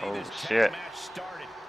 Oh shit.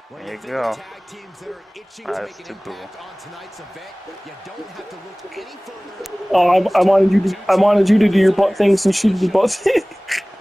There you go. That's too cool. Oh, I, I wanted you to I wanted you to do your butt things and she did the butt thing.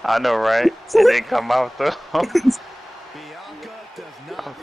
I know, right? It didn't come out though. oh,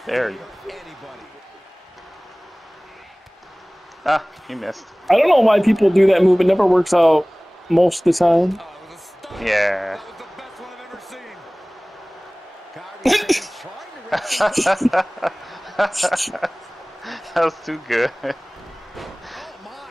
there you go. Ah, he missed. I don't know why people do that move. It never works out most of the time. Yeah. that was too good.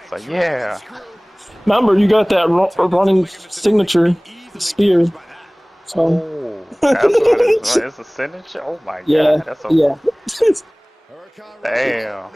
It's like, yeah. Remember, you got that ru running signature spear. So. Oh, that's it is. It's a signature? Oh my yeah, god. That's yeah. Damn.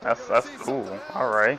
That's, that's cool. Alright.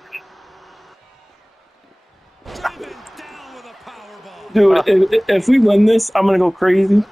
Dude, if, if we win this, I'm gonna go crazy.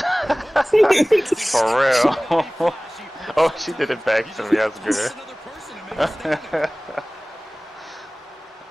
For real. oh, she did it back to me. That's good.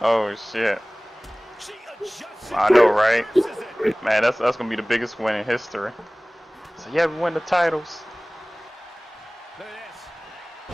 oh shit. I know, right? Man, that's that's gonna be the biggest win in history. So yeah, we win the titles.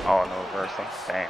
Oh no, Versa. Damn.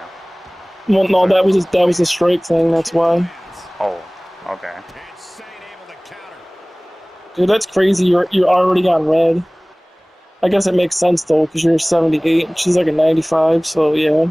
Well, no, that was a, that was a strike thing. That's why. Oh, okay. Dude, that's crazy. You're you're already on red. I guess it makes sense though, because you're 78 and she's like a 95. So yeah.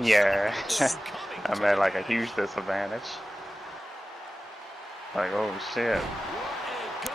Yeah. I'm at like a huge disadvantage. Like oh shit.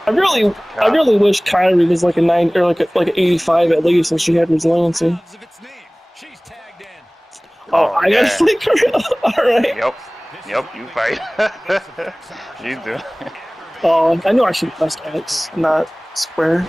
I really, I really wish Kairi was like a nine or like a, like an 85 at least, and she had resiliency. Oh, Oh, I yeah. gotta flick her. All right. Yep. Yep, you fight. you do. Oh, I knew I should press X, not square.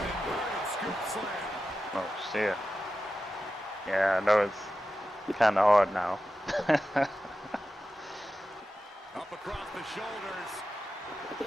Oh shit. Yeah, I know it's kind of hard now.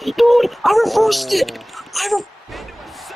Dude, I reversed it. I re-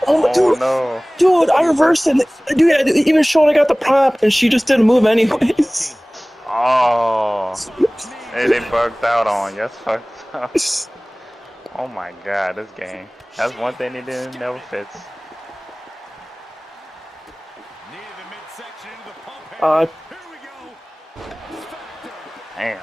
oh, oh dude, no. dude, I reversed it. Dude, I even showed I got the prop, and she just didn't move anyways. Oh. Hey, they bugged out on you. That's fucked up. Oh my god, this game. That's one thing they didn't never fits. Uh, Damn.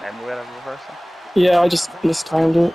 That move out of reversal? yeah, I just mistimed it.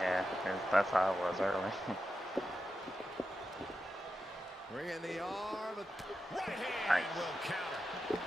Yeah, that's how it was early. Bringing the arm. Right hand Nice. will counter.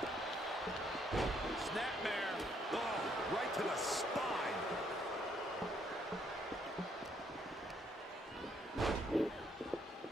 Snapmare. Oh, right to the spine.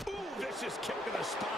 Ooh, vicious kick to the spine.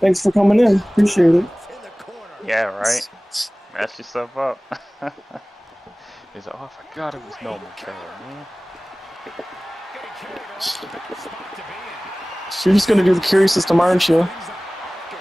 Thanks for coming in. Appreciate it. In the corner. yeah, right? Mess yourself up. He's like, oh, I forgot it was normal carry, man. Getting carried off. Spot to be in. So you're just gonna do the carry system, aren't you?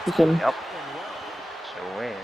You can. Yep. Sure is.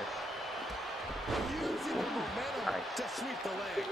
Using the momentum Nice. to sweep the leg.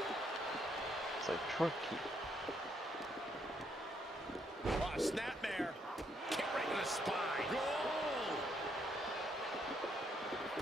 It's a tricky. Oh, snapmare. Kick right to the spine. Goal.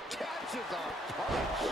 Catches a punch.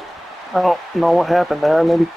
I don't know what happened there. Maybe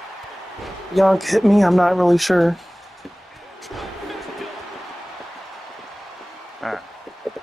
Yonk hit me. I'm not really sure. Huh.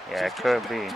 Yeah, it could be.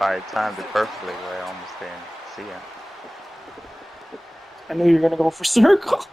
I timed it perfectly where I almost didn't see it. I knew you were gonna go for circle.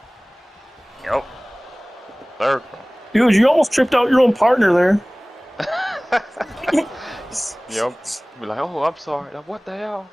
Yep. Circle. Dude, you almost tripped out your own partner there. Yep. Be like, oh, I'm sorry. Like, what the hell?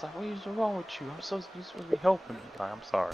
It's like, what is wrong with you? I'm so you supposed to be helping me. Like, I'm sorry.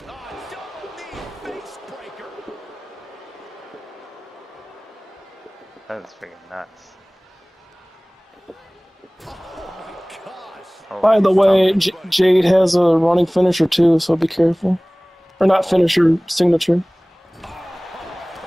Double knee face breaker. That is freaking nuts. Oh my gosh. By the way. J- Jade has a running finisher too, so be careful. Or not finisher, signature.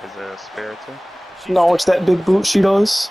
Is it a spirit too? No, it's that big boot she does.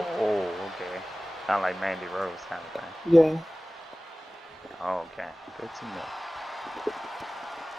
Oh, okay. Kind of like Mandy Rose kind of thing. Yeah. Oh, okay. Good to know.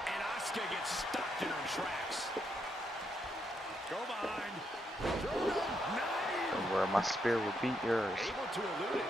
And Asuka gets stopped in her tracks. Go behind. Throw it up. Nice. And where my spirit will beat yours. Able to elude it.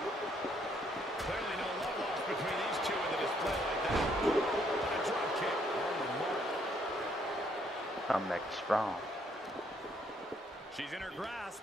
Clearly no love lost between these two in the display like that. A drop kick on the mark. come back strong. She's in her grasp.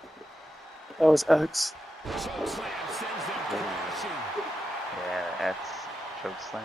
That was X. Choke sends them crashing. Yeah, that's choke slam.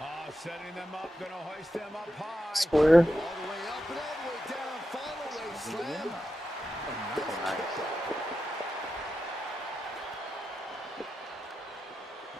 Oh, setting them up, gonna hoist them up high. Square. All the way up and all the way down. Fall away slam. Oh, nice nice.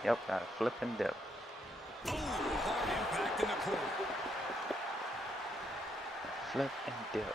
Yep, got a flip and dip. Ooh, hard impact in the corner. Flip and dip.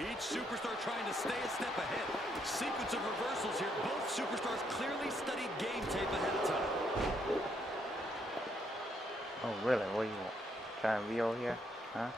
Each superstar trying to stay a step ahead. Sequence of reversals here. Both superstars clearly studied game tape ahead of time. Oh, really? What you want? Trying to VO here? Huh?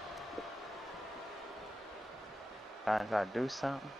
Trying to do something?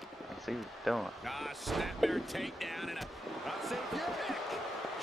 I see what you're doing. Ah, snapmare takedown and a unsafe pick.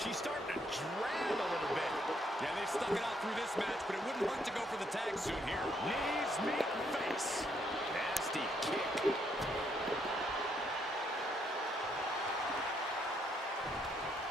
She's starting to drag a little bit. Yeah, they stuck it out through this match, but it wouldn't hurt to go for the tag soon here. Knees meet face. Nasty kick.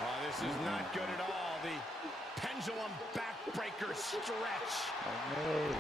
Oh, this is not good at all. The pendulum backbreaker stretch. Okay.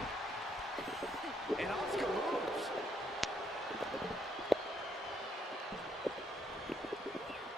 And Asuka moves.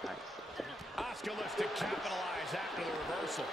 Nice. Asuka looks to capitalize after the reversal.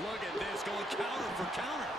Look at this, going counter for counter.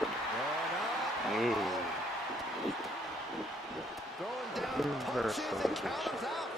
Going up, Yeah. Throwing down punches and counters out.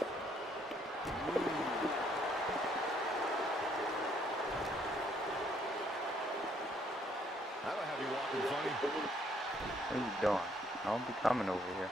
That'll have you walking funny. What are you doing? Don't be coming over here.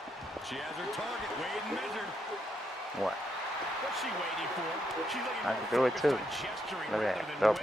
She has her target weighed and measured. What? I can do it too. Look at that, double.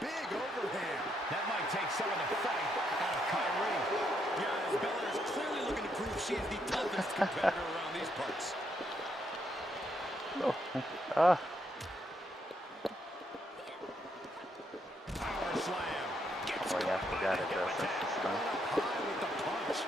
Big overhand. That might take some of the fight out of Kairi. Yeah, as Belair is clearly looking to prove she is the toughest competitor around these parts. Oh. Ah. Power slam. Gets Oh yeah, I forgot it caught. does that this time. High with the punch.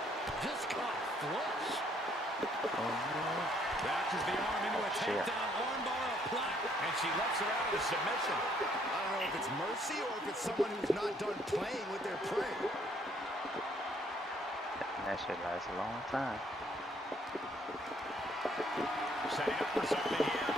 Just caught flush. Batches the arm into a Shit. takedown armbar apply, and she lets her out of the submission. I don't know if it's mercy or if it's someone who's not done playing with their prey. That shit lasts a long time. Setting up for something here.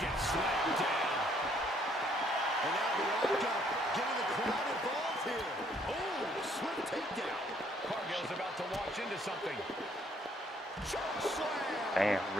Gets slammed down. And now Bianca getting the crowd involved here. Oh, swift takedown. Cargill's about to launch into something. Choke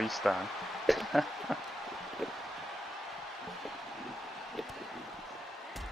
slam. Damn, restun.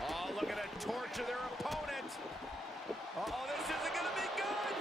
Oh, look at her torture their opponent. Uh-oh, this isn't going to be good.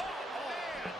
Oh, man.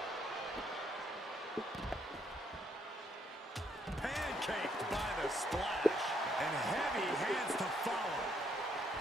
Pancaked by the splash. And heavy hands to follow.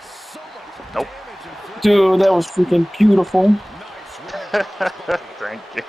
So much Nope. damage. Dude, that was freaking beautiful. Nice. Thank you.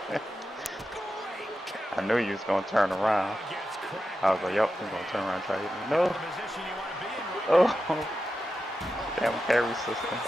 Knew you was gonna turn around. I was like, yep, he's gonna turn around and try to hit me. No. The position you want to be in right Oh. Damn carry system.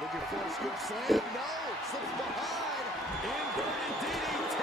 Looking for a scoop slam. No. Slips behind. Inverted DDT.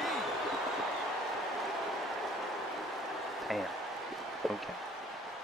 Damn. Okay.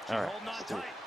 She's All right. holding on Let's do it. tight.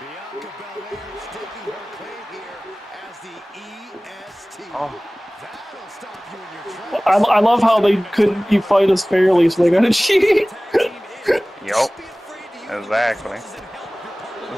Bianca Belair staking her claim here as the EST. Oh. That'll stop you in your tracks. I, I love how they couldn't you fight us fairly, so they gotta cheat. Tag team is. Yup. Just be afraid to use the Exactly. resources and help your partner.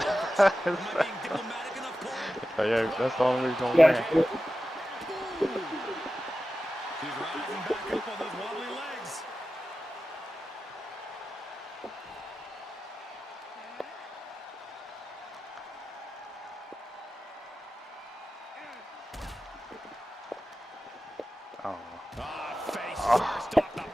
Am I being diplomatic enough, Cole? Oh, yeah, that's the only reason gonna Yeah.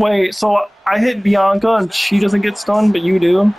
Wait, so I hit Bianca and she doesn't get stunned, but you do?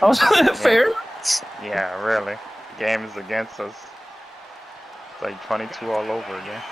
How is that fair? Yeah, really. Game is against us. It's like 22 all over again.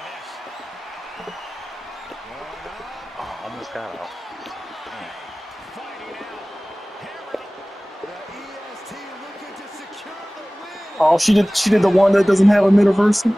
Oh, almost got out. Oh, she did. She did the one that doesn't have a mid version.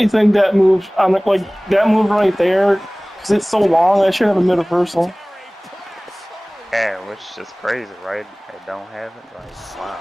I really think that move on the, like that move right there, because it's so long. I should have a mid reversal. Terry. Yeah, which is crazy, right? They don't have it. Like, wow.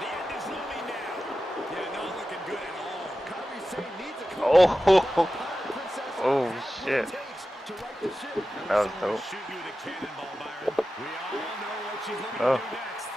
The end is looming now. Yeah, not looking good at all. Kairi Sane needs a Oh, Princess oh has shit. it takes to right the ship. That was dope. Shoot you with a cannonball, Byron. We all know what she's looking Oh. to do next.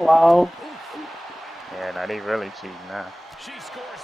Wow. Yeah, now they really cheating now. She scores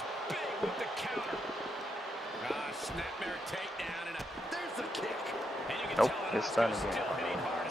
Circle, it's done again.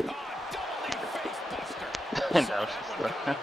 Ah, double knee face buster. that Saw was just one the- coming.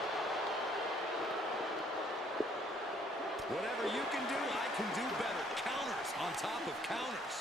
Whatever you can do, I can do better. Counters on top of counters.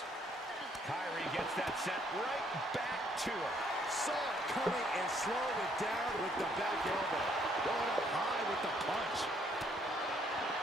Kairi gets that set right back to her. Saw it coming and slowed it down with the back elbow. Going up high with the punch.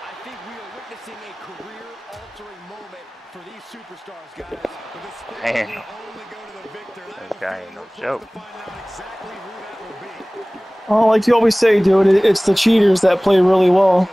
I think we are witnessing a career-altering moment for these superstars, guys. But the sport Damn. will only go to the victor. This guy ain't no joke. to finding out exactly who that will be. Oh, like you always say, dude, it's the cheaters that play really well.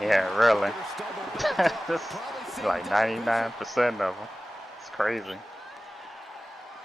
Yeah, really. Peter stumbled back up. This Probably is seen like 99% of them. It's crazy.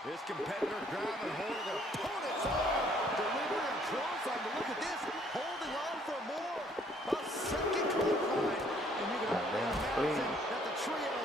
This competitor grabbing hold of their opponent's arm, delivering a clothesline. But look at this, holding on for more. A second clothesline, and you can Oh, only man, imagine please. that the trio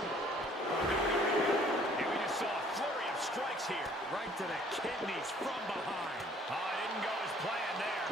And we just saw a flurry of strikes here. Right to the kidneys from behind. Oh, it didn't go as planned there.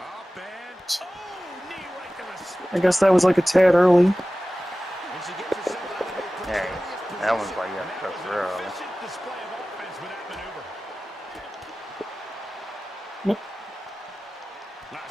Up and... Oh, knee right to the spine. I guess that was like a tad early. and she gets herself out of a Yeah, that one's position. like, yeah, That that's was an real. efficient display of offense with that maneuver. Yep.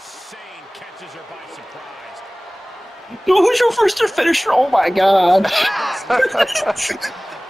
Sane catches her by surprise. Dude, who's your first to finisher? Oh my god.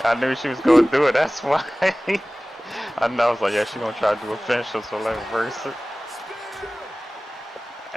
I knew she was going to do it. That's why. I know. I was like, yeah, she's going to try to do a finisher, so let her reverse it.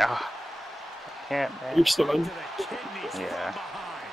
Ah, I can't, man. You're still To in. the kidneys Yeah. behind.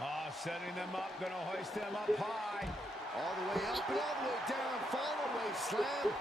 Oh, setting them up, gonna hoist them up high. All the way up and all the way down, fall away slam.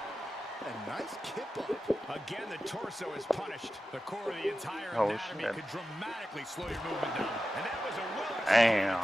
A nice kip up. Again, the torso is punished. The core of the entire Oh, anatomy shit. could dramatically slow your movement down. And that was a well Damn.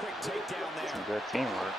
Quick takedown there. Some good teamwork.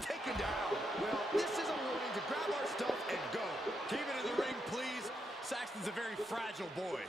Taken down. Well, this is a warning to grab our stuff and go. Keep it in the ring, please. Saxton's a very fragile boy.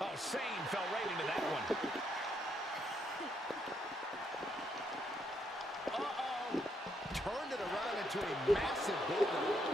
Oh, Sane fell right into that one. Uh-oh. Turned it around into a massive bulldog. Dude,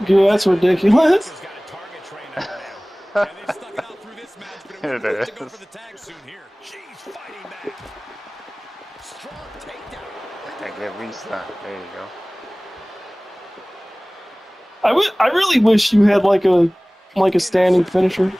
that's ridiculous. He's got a target train over now. and they've stuck it out through this match, but it It wouldn't hurt to go is. for the tag soon here. She's fighting back. Strong takedown. I get. There you go. I wi- I really wish you had like a like a standing finisher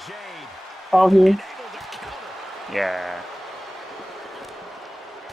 out here. able to counter. Yeah.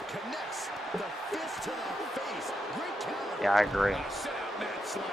Connects the fist to the face. Great counter. Yeah, I agree. A sit-out mat slam.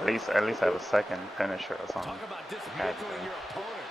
At least, at least have a second finisher or something. Talk about Had to dismantling be. your opponent.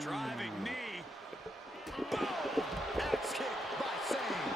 Driving knee. Axe kick by Sane.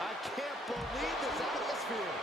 I can't believe this atmosphere.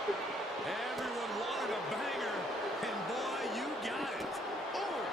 Everyone wanted a banger, and boy, you got it. Ooh.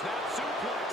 Snap suplex.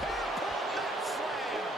Catapult net slam.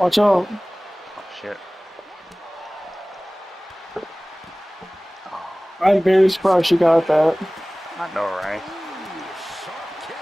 Watch out. Oh, shit. I'm very surprised you got that. I know, right? Ooh, sharp kick.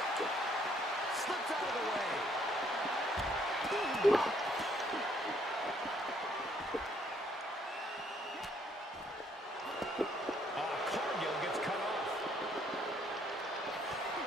Slips out of the way. Ooh.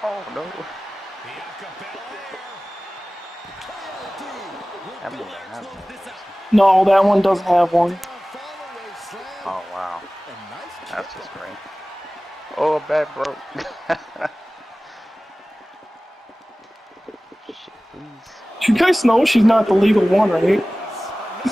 Oh no. Bianca Belair. KO. That Will move Belair has close no this out? No, that one doesn't have one. Down follow-away slam. Oh wow. That's just great. Oh, back broke. You guys know she's not the legal one, right?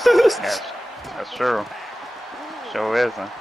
Yes, that's true. Sure isn't.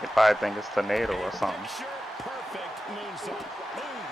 They probably think it's tornado or something. Picture perfect moonsault. Boom.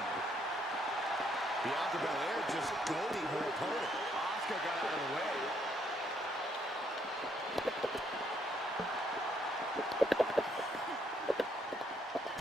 Bianca Belair just goading her opponent. Asuka got out of the way.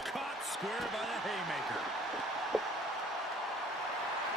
Caught square by the haymaker.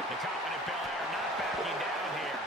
The confident Belair not backing down here.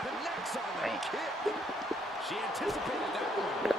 Connects on the Right. kick. She anticipated that one.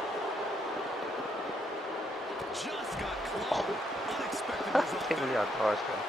Just got close. Unexpected result. Can't believe I dodged that.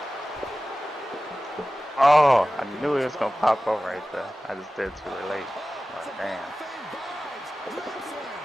Oh, I knew it was gonna pop up right there. I too late. Oh, damn. Fame vibes. Grand slam.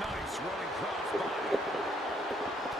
Nice running crossbody.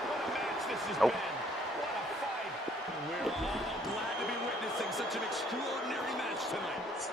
What a match this has Nope. been. What a fight. We're all glad to be witnessing such an extraordinary match tonight.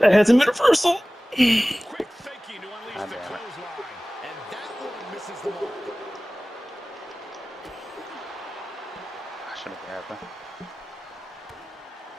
That has a reversal. Quick thinking to unleash Ah, the damn it. clothesline. And that one misses the mark. I should have grabbed her.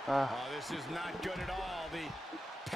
Ah, Oh, this is not good at all. The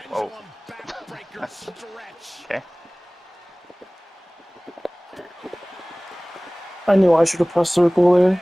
Whoa. pendulum backbreaker stretch. okay. I knew I should have pressed circle there.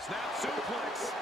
Snap suplex.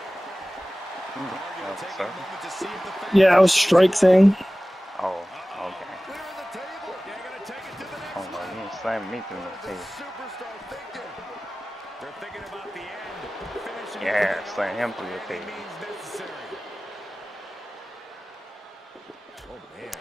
Cargill that was taking a something. moment to see if the fans Yeah, it was strike thing. Oh, okay. Clearing the table. They're gonna take it to the next Oh no, you ain't slamming me through the The table. superstar thinking. They're thinking about the end. Finishing Yeah, everything slam off him by through the any table. means necessary. Oh, man.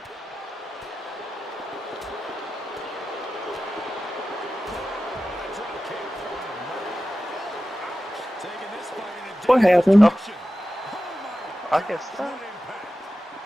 Drop kick. Ouch. Taking this fight in a What dangerous happened? Oh, direction. I guess so.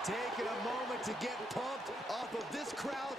Taking a moment to get pumped off of this crowd.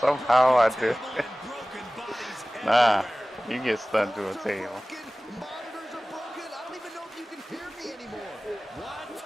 Somehow I Table did. and broken bodies Nah, you get stunned to a table. Broken. Monitors are broken. I don't even know if you can hear me anymore. What?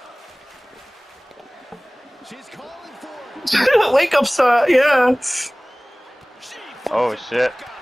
She's calling for it. Wake up, sir. Yeah. Oh shit. back on her.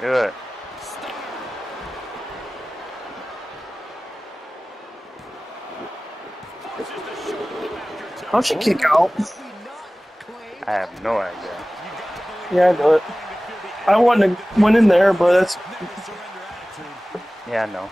Good. Stunner. Forces the shoulder after two. How'd she kick out? Did we not claim I have no idea. You gotta believe Yeah, I know it. I wouldn't have went in there, but that's never surrender attitude. Yeah, I know.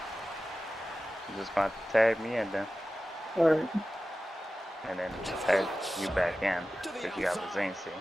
You just about to tag me in then, alright. and then tag you back in because you have a Zincy.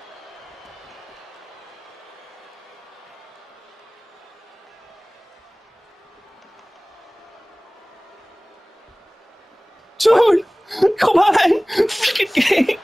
Dude, come on. Freaking game.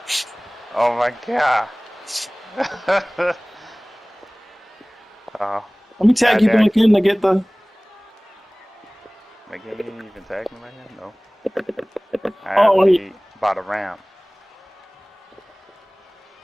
Oh my god. oh, Let me tag you Goddamn. back in to get the. like you didn't even tag me right here? No. I Oh, wait. by the ramp.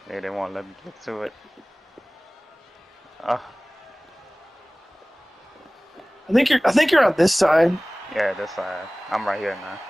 They didn't want to let me get to it. Uh, I think you're. I think you're on this side. yeah, this side. I'm right here now.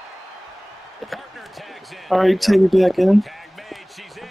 Partner tags in. All right, take me back in. Tag made. She's in.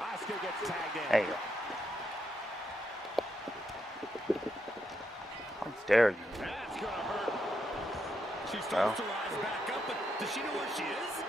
Asuka gets tagged in? There you go. How dare you? That's gonna hurt. She starts Well. to rise back up, but does she know where she is?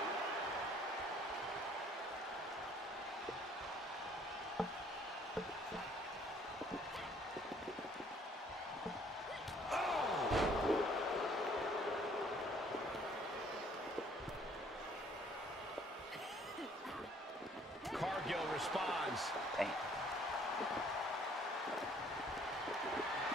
Cargill responds. Dang.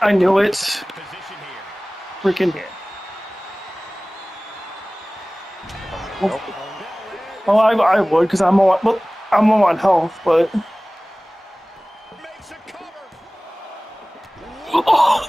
I knew it. Position here. Freaking. Yeah. Oh, oh I, I would, because I'm on. Well, I'm on health, but. Makes a. Oh!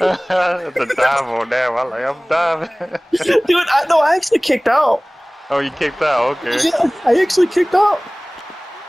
it's a dive on that. I'm like, I'm diving. Dude, I no, I actually kicked out. oh, you kicked out. Okay. Yeah, I actually kicked out.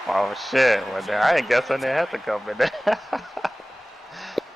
Oh shit. Well, then I ain't guess I didn't have to come in there.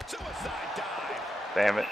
Suicide dive. Damn it.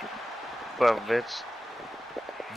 What's up, bitch?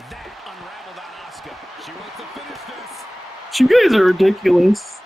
That unraveled on Asuka. She wants to finish this. You guys are ridiculous.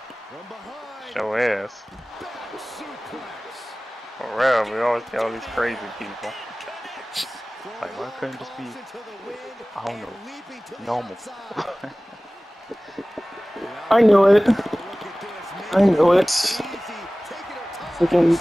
Show is. Back. For real, we always get all these crazy people. Like, why couldn't be Into the wind I don't know. leaping to the normal? I knew it. Look at this, I know it. Freaking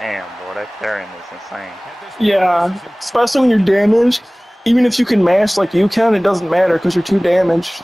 Damn, boy, that carrying is insane. Yeah. Especially when you're damaged. Even if you can mash like you can, it doesn't matter because you're too damaged.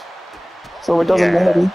So it doesn't Yeah. matter.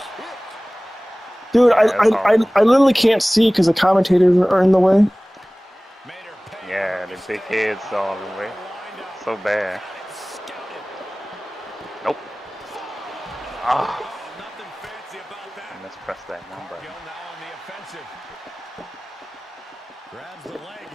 Dude, I, I, I. I literally can't see because the commentators are in the way. Made her pay. Yeah, the big heads all the way. So bad. Nope. Ah, Oh, nothing fancy about that. I mispressed that number. Gill now on the offensive. Grabs the leg.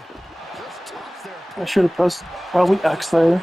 Just tops there. I should have pressed probably X there.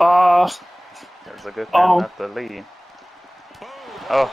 Uh, It's a good thing Oh. not to lead. Oh.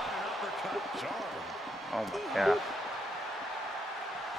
Uppercut. Oh my god.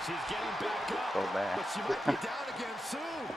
She's getting back up. So But bad. she might be down again soon.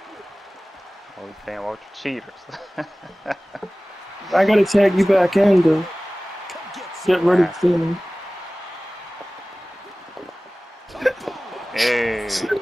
Oh, you can't cheaters. I gotta tag you back in to Come get ready get rid of the thing. hey, The leg right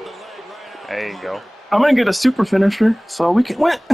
out. there you go. I'm gonna get a super finisher so we can win.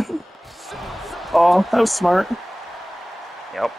oh, that was smart. Yep.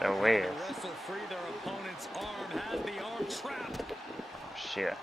There They is. wrestle free their opponent's arm. Has the arm trapped. Shit. Oh, stop right to the hand. Gargano was waiting that.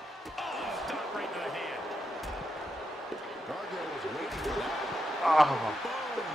Oh.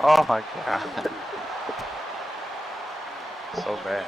Oh my god. So bad.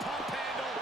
Pump handle.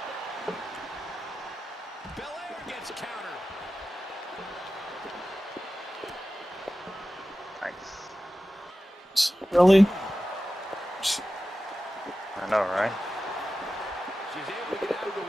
Belair gets countered. Nice. Really? I know, right? She's able to get out of the way.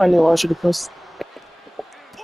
I knew I should have pressed. Ooh,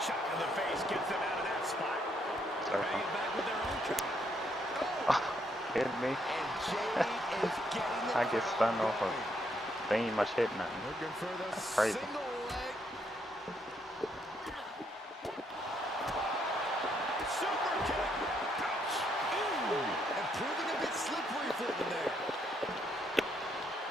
shot in the face gets them out of that spot. Sorry. Bring it back with their own count. Hitting me. And Jade is getting the I get stunned off of. They ain't much hit nothing. Looking for the That's crazy.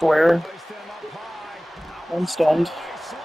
Square. Place them up high. I'm stunned. Outside slam.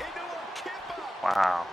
Into a kipper. Wow.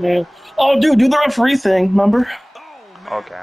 Yeah. Oh, dude, do the referee thing. Remember? Okay.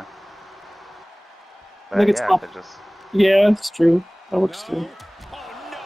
I think it's yeah, up. just Yeah, it's true. That works too. Oh, no.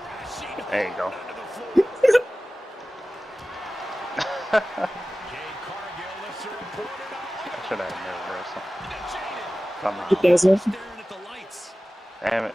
Crashing There you go. onto the floor. Jade Cargill lifts her opponent up. I should have had reversal. Jaded. Somehow. It doesn't. Staring at the lights. Damn it.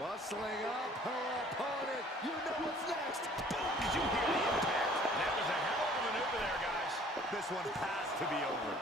Muscling up her opponent. You know what's next. Did you hear the impact? That was a hell of a maneuver there, guys. This one has to be over.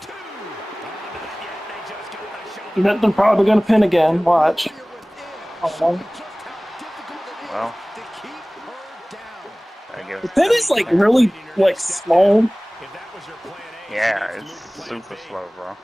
Two. Oh, not yet. They just got the shoulder. They're they're probably gonna pin again. Watch. Here within. Oh, Showing just how difficult it is Well. to keep her down. I give The pin is like really like slow. If that was your plan Yeah, it's to move to plan super slow, bro.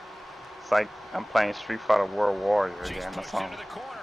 It's like I'm playing Street Fighter World Warrior She's again or pushed something. the corner.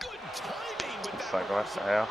Good timing with It's like, what the hell?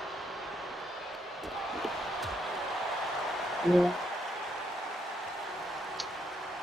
Yeah.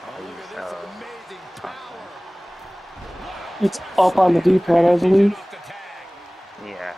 I'll Look use, at this uh, amazing power. It's up on the D-pad, I believe. Off yeah.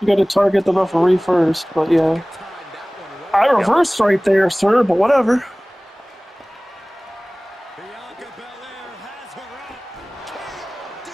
You got to target the referee first, but yeah. Timed that one well. I reversed right there, sir, but whatever. Bianca Belair has her up. KD.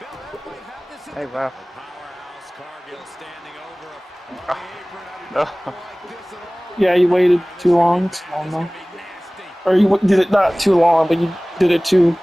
Belair might have this in Hey, the ref. Powerhouse Cargill standing over a on the apron. I do No. not like this at all. Yeah, you waited too long. It's fine though. It's gonna be nasty. Or you did it not too long, but you did it too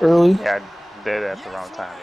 early. Yeah, I did it at the wrong time.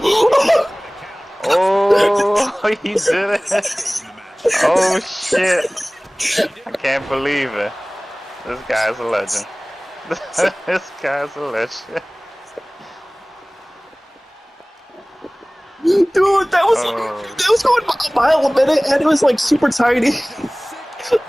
Oh, he did it. Oh shit. I can't believe it. This guy's a legend. this guy's a legend. dude, that was Oh. that was going a mile a minute, and it was like super tiny.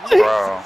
Bro,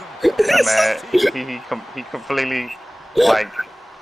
man, he, he, com he completely, like,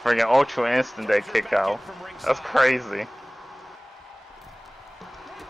friggin' ultra instant that kick out. That's crazy.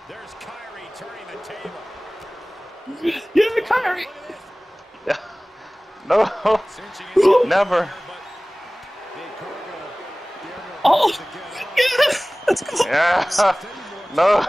There's Kairi turning the table. Yeah, Kairi. no, never. Oh, yeah, let's go. Yeah, no,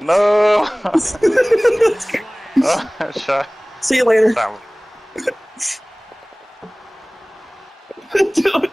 no. Oh, shot. See you later, dude.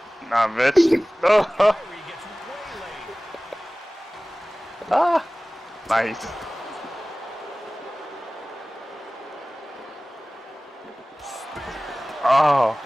Nah, bitch. No. Kairi gets waylaid. Ah, nice. Oh,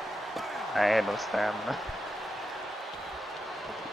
I ain't no stamina.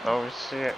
Oh shit.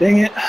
Dang it. Ooh.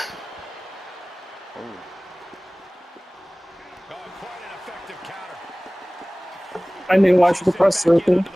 Quite an effective counter. I knew I should have pressed circle. Into.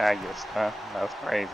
I guess uh, that's crazy.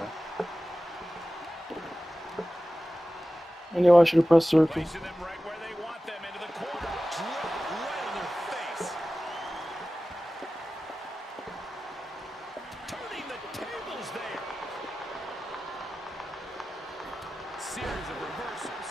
I knew I should have pressed circle. Right they want them into the corner. Drop right their face. Turning the tables there. Series of reversals.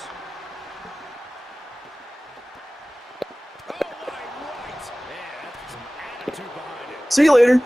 Oh right! Yeah, that's some attitude behind it. See you later.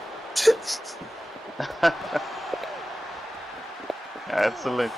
Excellent.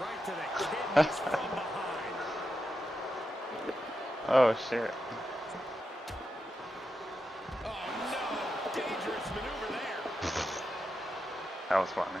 Right to the kidneys from behind. oh shit. Oh no! Dangerous maneuver there. That was funny.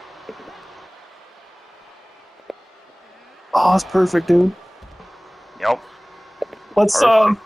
Oh, it's perfect, dude. Yep. Let's Perfect. um,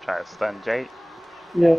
Try to stun Jake. yeah.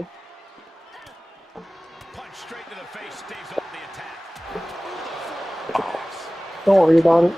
Punch straight to the face, staves off the attack. Don't worry about it.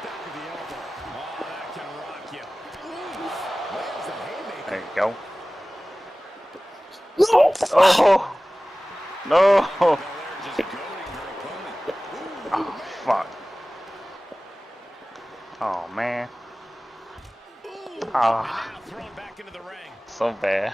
Oh, that can rock you. There you go. No. Oh no! Belair just goading her opponent. Oh fuck. Oh man. Ah, Now thrown back into the ring. so bad.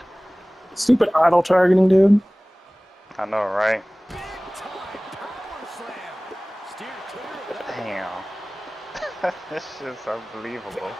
Stupid idle targeting, dude. I know, right? Big time power slam. Steer clear of that. Damn. this shit's unbelievable.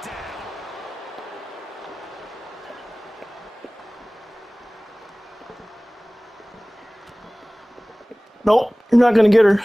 Nope, you're not gonna get her.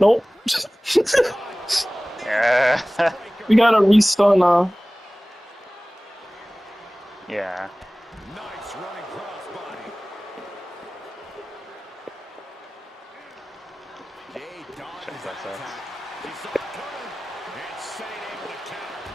Nope. Yeah. we gotta restun uh yeah. Nice running crossbody. Jay dodges that that attack. He saw it coming and Sane able to counter.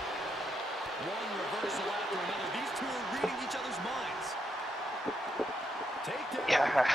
One reversal after another. These two are reading each other's minds. Take down. Yeah.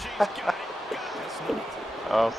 She's got it. Got this. Oh,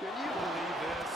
Can you believe this?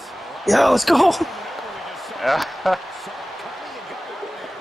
Yeah, let's go. Whenever we just saw, yeah. saw it coming and got out of there.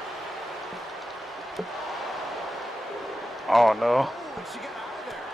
Oh no. And she got out of there.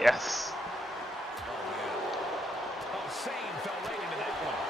Yes. Oh, yeah. Oh, Sane fell right into that one.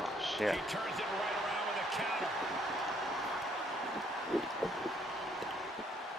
Oh shit. He turns it right around with a counter.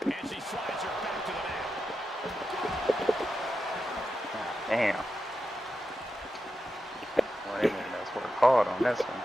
And she slides her back to the mat. Damn. Well, they made us work hard on this one.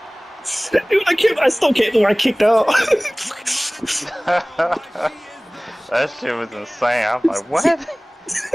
Dude, I can't I still can't believe I kicked out. That shit was insane. I'm like, what?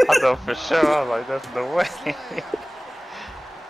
I thought for sure. I was like, that's the way.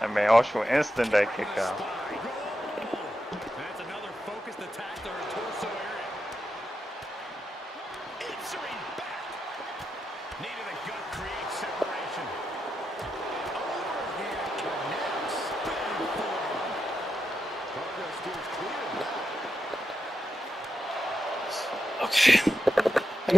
I mean, Ultra instant that kick out.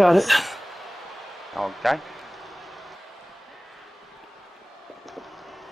Got it. Okay.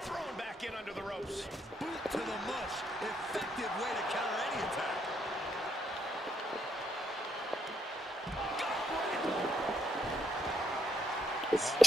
Thrown back in under the ropes. Boot to the mush. Effective way to counter any attack.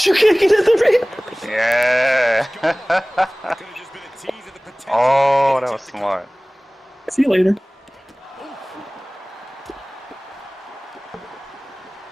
You can't get in the ring. Yeah. Could have just been a tease of the potential. oh, that was smart. See you later.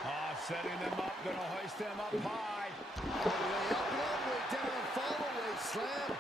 Ah, setting them up, gonna hoist them up high. Way up one, way down, follow, way slam.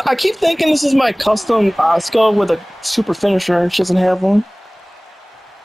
I keep I, I keep thinking this is my custom Asuka with a super finisher, and she doesn't have one.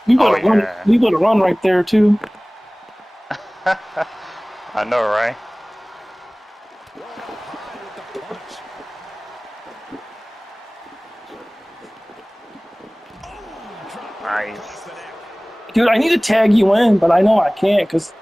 We Oh, would have run. yeah. We would have run right there too. I know, right? Run up high with the punch. Nice. Across the neck. Dude, I need to tag you in, but I know I can't because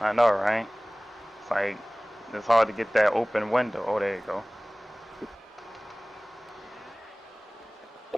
I know, right? It's like it's hard to get that open window. Oh, there you go.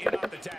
In off the tag.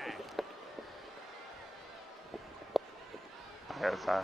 That's uh,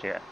shit.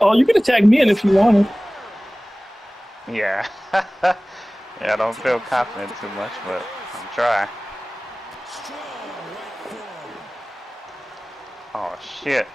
oh, you could attack me in if you wanted. Yeah. yeah, I don't feel confident too much, but I'm trying. Strong right forearm. Oh shit.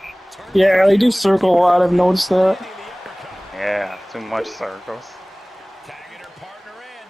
Yeah, they do circle a lot. I've noticed that. In the uppercut. Yeah, too much circles. Tagging her partner in.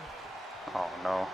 Oh no.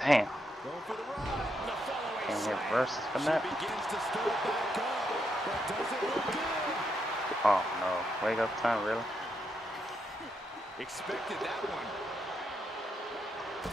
Damn. Going for the ride. Can't hit slam. versus for that. Begins to start back up, but does it look good? Oh no. Wake up time, really? Expected that one.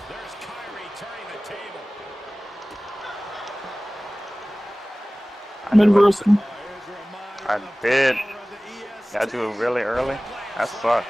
There's Kairi turning the table. I knew it. Midverse. Here's a reminder I did. power of the Gotta do it really early. That sucks.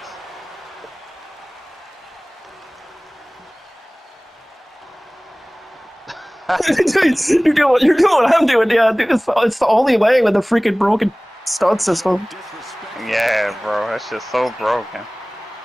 you're doing you're doing what I'm doing, yeah, dude. It's, it's the only way with the freaking broken stud system. Yeah, bro. That's just so broken.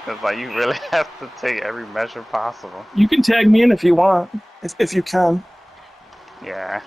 It's like you really have to take every measure possible. You can tag me in if you want, if, if you can. Yeah.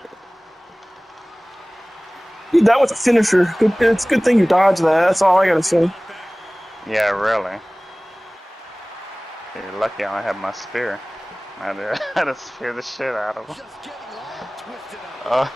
Dude, that was a finisher. Good, it's a good thing you dodged that. That's all I gotta say. Yeah, really. You're lucky I don't have my spear. I had to, I had to spear the shit out of him. Just twisted up. Uh,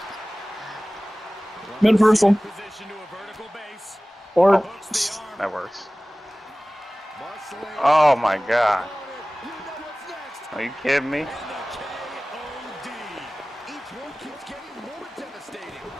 Midversal. Position to a vertical base. Or Hooks that works. Oh my god. You know what's next. Are you kidding me? And the KOD. Each one keeps getting more devastating.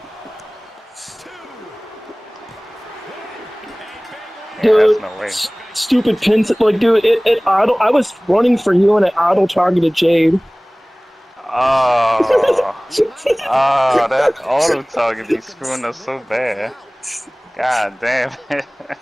Two. Yeah, dude, no way. s- stupid pins. Like, dude, it, it auto. I was running for you and it auto targeted Jade. Oh. Oh, that auto target be screwing us so bad. God damn it.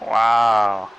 Wow.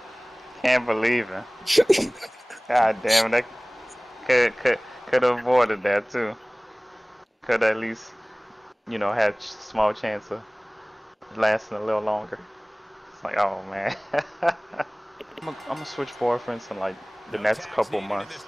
Can't believe it. God damn it. That could could could have avoided that too. Could at least, you know, had small chance of lasting a little longer. It's like, oh man. I'm gonna switch boyfriends in like the next couple months.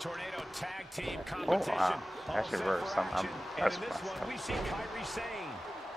Oh wow, actually works. I'm, I'm that's And in this one, we see Kairi Sane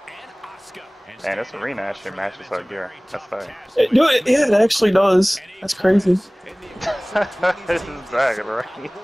and Asuka. Man, this arena actually matches our gear. That's tight. It, dude, it, yeah, it actually does. That's crazy. this is dragon, right?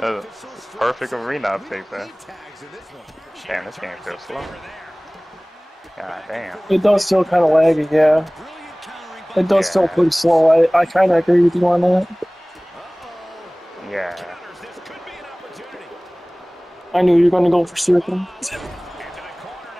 Uh, perfect arena I picked there. Tags in this one. Damn, this game feels slow. God damn. It does feel kind of laggy, yeah. Brilliant countering by It does Yeah. feel pretty slow. I, I kind of agree with you on that. Yeah. counters. This could be an opportunity. I knew you were going to go for circle. Into the corner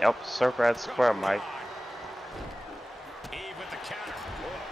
now. Yep, circle at square, Mike. Eve with the counter.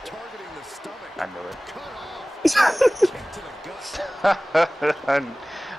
Targeting the stomach. I knew it. Cut off. Kick to the gut. and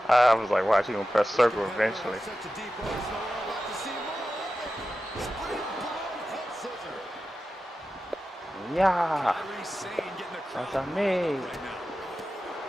uh, I was like, watch, he gonna press circle eventually. Such a deep one, there's no way I'm about to see more. Spring bomb head scissor. Yeah, Kairi Sane getting the crowd that's on me.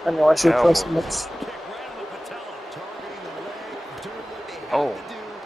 I know I should Elbow. press him. It's- Kick right on the patella. Targeting the leg, doing what they have Oh,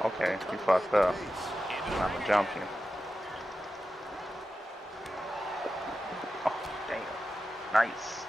to okay, you fucked up. I'm gonna jump you. Oh, damn. Nice.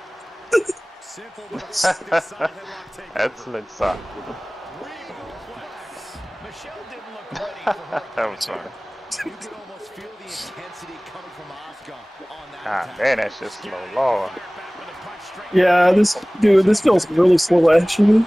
Simple but effective side headlock takeover. Excellent shot. Reflex. Michelle didn't look ready for her That was funny. Ah, attack. damn, that's just slow, Lord. Yeah, this dude, this feels really slow actually.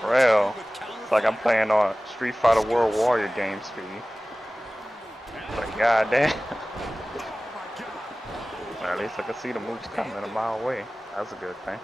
For real. It's like I'm playing on Street Fighter World Warrior game speed. But goddamn. Well, at least I can see the moves coming a mile away. That's a good thing.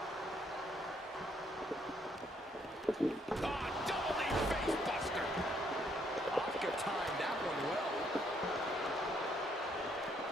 Asuka timed that one well.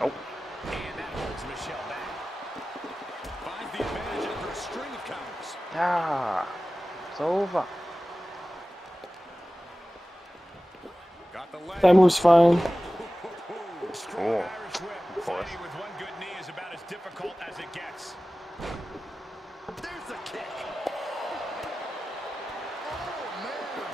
Nope. Ah,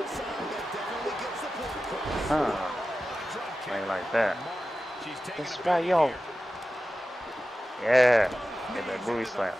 a sign that definitely gets the point across. Huh. Drop kick. Ain't like that. Mark. She's taking That's a right, big yo. here. Yeah. Both Get that knees booty into slam.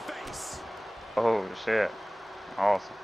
Oh shit. Awesome.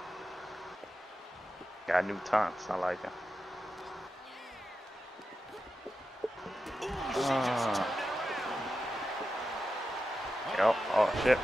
Got new taunts. I like it. Ah. Yep. Oh shit.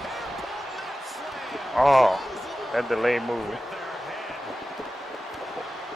Oh, that delay move.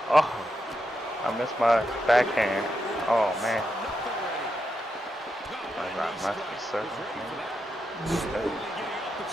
Oh, I missed my backhand. Oh man. I.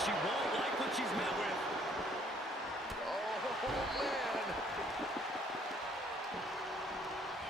she won't like what she's met with. Oh, man.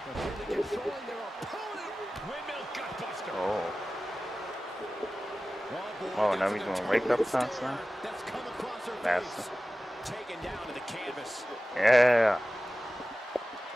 Really controlling their opponent. Windmill gutbuster. Oh. Oh, Oh, now that's we a doing wake up determined taunts now? That's come across her That's face. Taken down to the canvas. yeah.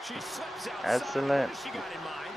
She slips outside. Excellent. She got in mind?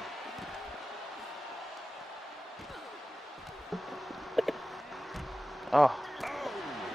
Oh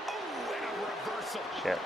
Oh, and a reversal. shit.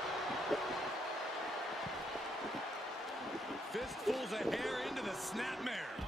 Fistfuls of hair into the snapmare.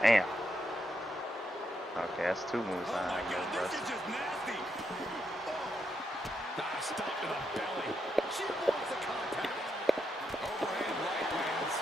Damn. Okay, that's two moves Oh I my have God, no this is just nasty. Ah, stop to the belly. She avoids the contact. Overhand right lands.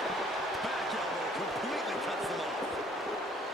Back elbow completely cuts them off.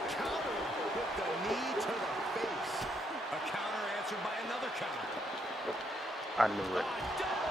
Counter with the knee to the face. A counter answered by another counter. I knew it.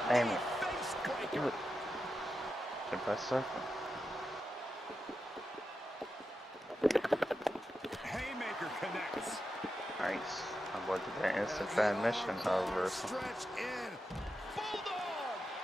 Damn it. Face Do breaker. it. Can press circle. Haymaker connects. Nice. I'm about to get that instant transmission reversal. Stretch in.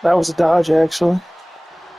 That was a dodge actually.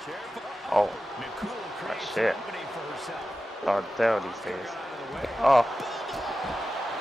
Careful. Oh, Nicole ah, shit. an opening for herself. hard to tell these days. Got out of the way. Oh,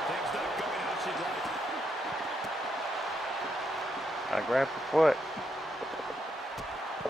Things not going how. I grabbed the foot.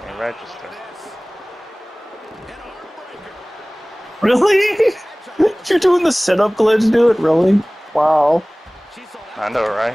And register. This. An arm breaker. Really? You're doing the sit-up glitch, dude? Really? Wow. I know, right?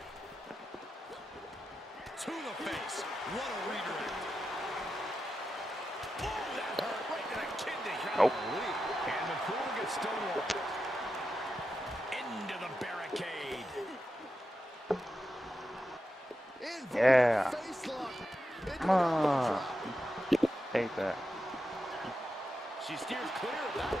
She steers clear of that one.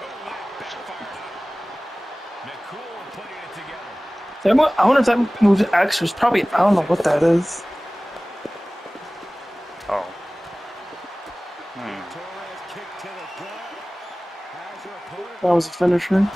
Oh, that backfired. McCool putting it together. I wonder if that moves X was probably, I don't know what that is. Oh. Hmm. That was a finisher.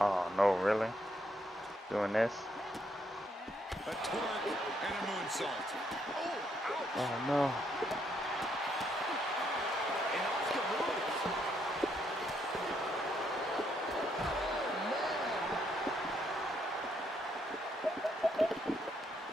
Oh no, really? Doing this? A twerk and a moonsault. Oh. Oh no. And Asuka moves.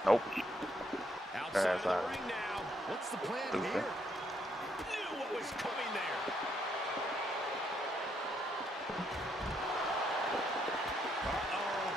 Nope. Outside There's of the ring now. What's the plan Stupid. here? Knew what was coming there. Uh-oh.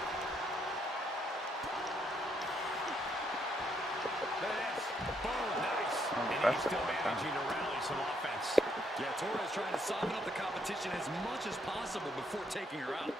Look at this. Boom. Nice. Oh, And that's he's still managing to rally some offense. Yeah, Torres trying to soften up the competition as much as possible before taking her out.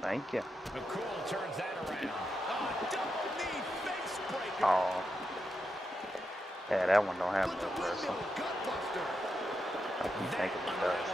Thank you. McCool turns that around. Oh, double knee face breaker. Oh. Yeah, that one don't have no the reversal. I keep thinking it does.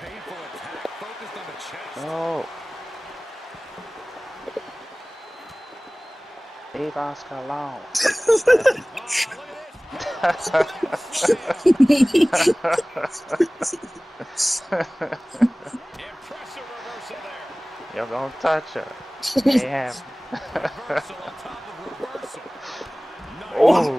Painful attack focused on the chest. No. Leave Asuka alone. Oh, look at this. Impressive reversal there. You're gonna touch her. Ain't happening. Reversal on top of reversal. Nice Oh. running crossbody. And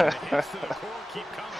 the hits to the core keep coming.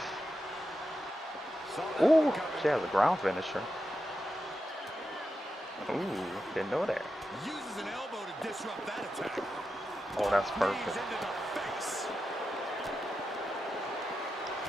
Saw that Ooh, one coming. she has a ground finisher. Ooh, didn't know that. Uses an elbow to disrupt that attack. Oh, that's perfect.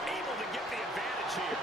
Able to get the advantage here.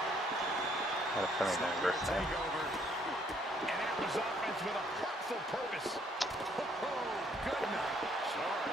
Had a feeling Snapper gonna reverse that. takeover. And Amber's offense with a purpose. Oh, good night. Sorry.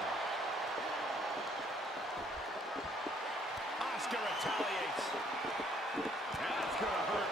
Asuka retaliates. That's gonna hurt.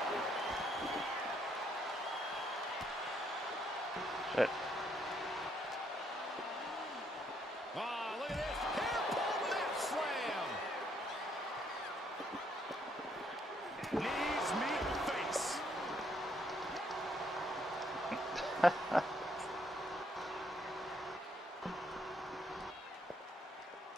Shit. Ah, look at this. Hair pull mat slam. Knees meet face.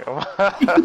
Come on. She'll take things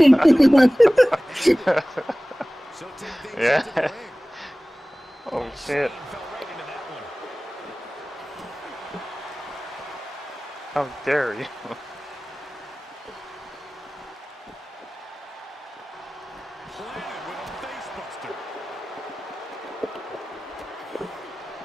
Yeah. into the ring. oh shit. Fell right into that one. How dare you? Planted with a face buster.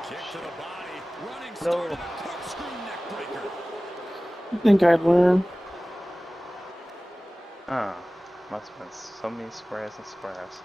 Kick to the body. Running started a corkscrew neck breaker. I think I'd learn. Uh, been so many squares and squares.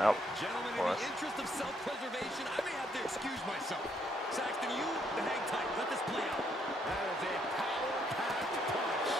Oh, Gentlemen, in the interest of self-preservation, I may have to excuse myself. Saxton, you hang tight. Let this play out. That is a power-packed punch.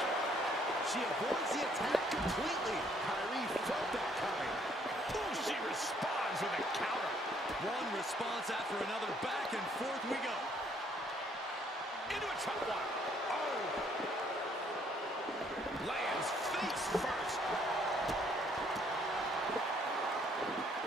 She avoids the attack completely. Kairi felt that coming. Ooh, she responds with a counter. One response after another. Back and forth we go. Into a chop block. Oh. Lands face first.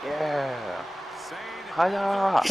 Yeah. Sane. Hiya. Ooh, nice Alabama slam. We got a cover.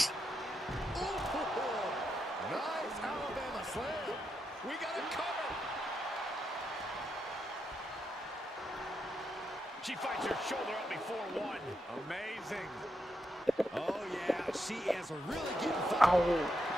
She fights her shoulder up before one. Amazing. Oh, yeah, she is really getting fired. Ow.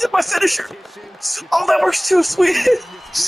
Did my finisher. competition, Oh, that works too, sweet.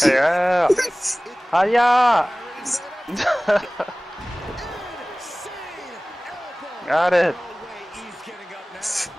Yeah. Hiya. Insane elbow. Got it. Oh. No way Eve's getting up now.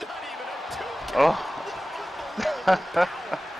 Not even a two. Oh.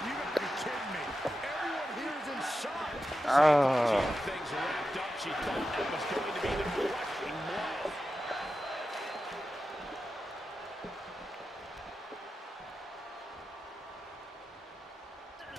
You gotta be kidding me. Everyone here is in shock. Oh. Things wrapped up. She thought that was going to be the crushing blow.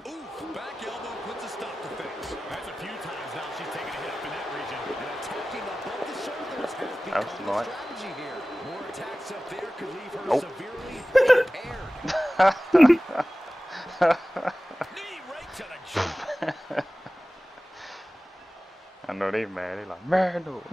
Oof, back elbow puts a stop to things. That's a few times now she's taken a hit up in that region. And attacking above the shoulders has That was smart. strategy here. More attacks up there could leave her Nope. severely impaired. Knee right to the chin. I know they mad. They like, man, no.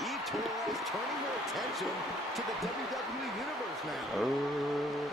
Eve Torres turning her attention to the WWE Universe now. oh,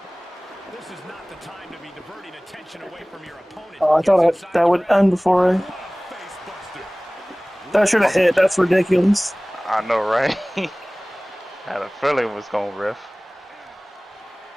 This is not the time to be diverting attention away from your opponent. Oh, I thought that, that would end before I. That should have hit. That's ridiculous. I know, right? Had a feeling it was gonna riff.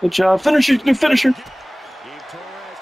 Good job. Finisher. New finisher.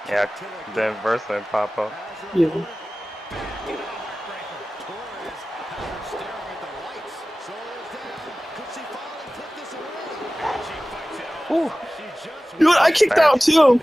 Yeah, then gut. Versa pop up. Yeah. opponent back into the heartbreaker. Torres has her staring at the lights. Shoulders down. Could she finally put this away? She fights it Ooh. off. She just Dude, I kicked out too.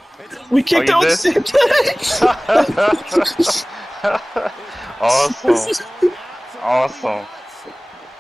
We kicked oh, you out did? the same day. awesome. Awesome.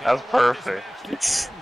That's perfect.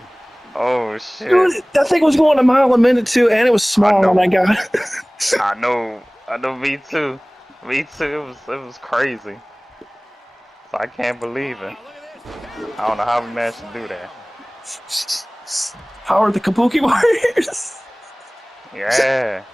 Oh shit. Dude, that thing was going a mile a minute too, and it was small know. when I got. I know. I know. Me too. Me too. It was. It was crazy. So I can't believe it. I don't know how we managed to do that. How are the Kabuki Warriors? Yeah.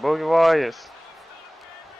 Boogie Warriors.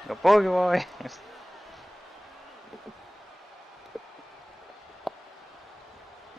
The Boogie Warriors.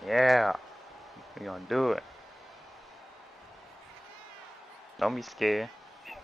Yeah. We gonna do it. Don't be scared.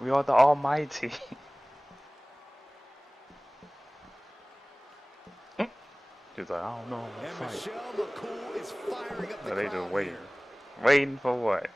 we are the Almighty. She's like, I don't know. And Fight. Michelle McCool is up the So they just waiting. Waiting for what?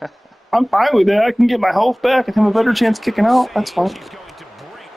I'm fine with it. I can get my health back and have a better chance kicking out. That's fine. She's going to break.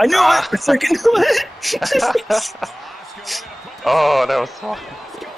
I knew it. I freaking knew it. Asuka looking to put this Oh, that was fun. Asuka.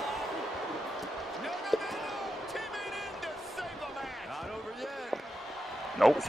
No, no, no. Timid in to save the match. Not over yet. Nope.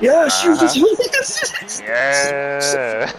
yeah, she was Uh-huh. just. Yeah.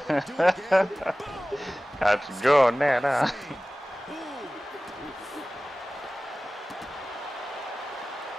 Got you going there now.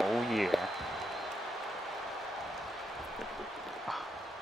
Oh yeah.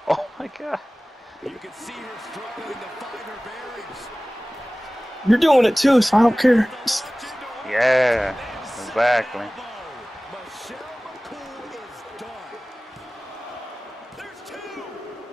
Oh my god. You can see her struggling to find her bearings. You're doing it too, so I don't care. Yeah. Exactly. Michelle McCool is done. There's two.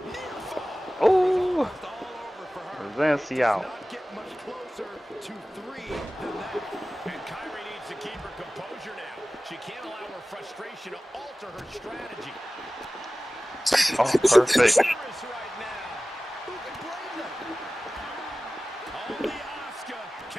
Near fall. Oh. All over for her. Resiliency out. Not get much closer to three than that. And Kairi needs to keep her composure now. She can't allow her frustration to alter her strategy. Oh, perfect. Dangerous right now. Who can blame them? Only Asuka Oh, can perfect.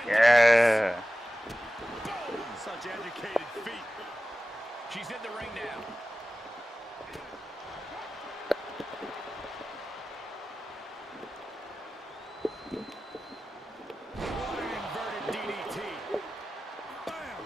Yeah. Boom! Such educated feet. She's in the ring now. What an inverted DDT. Bam.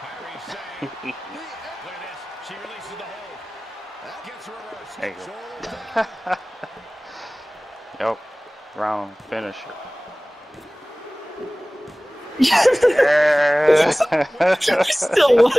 Kairi saying, look at this. She releases the hold. Gets reversed. There you go. Shoulders down. Yep. Round finisher. Yeah. Yeah. Still,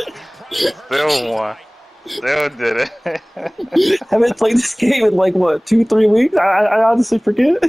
Still won. Still did it. I haven't played this game in like what two, three weeks. I, I I honestly forget.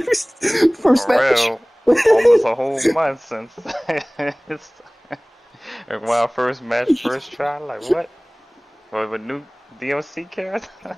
First For match. real. Almost a whole month since it's when I first match, first try, like what? For a new DLC character?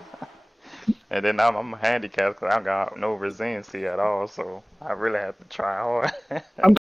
and then I'm, I'm handicapped because I got no resiliency at all, so I really have to try hard. I'm